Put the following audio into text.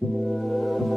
Música